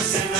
Yeah.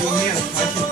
这面的弹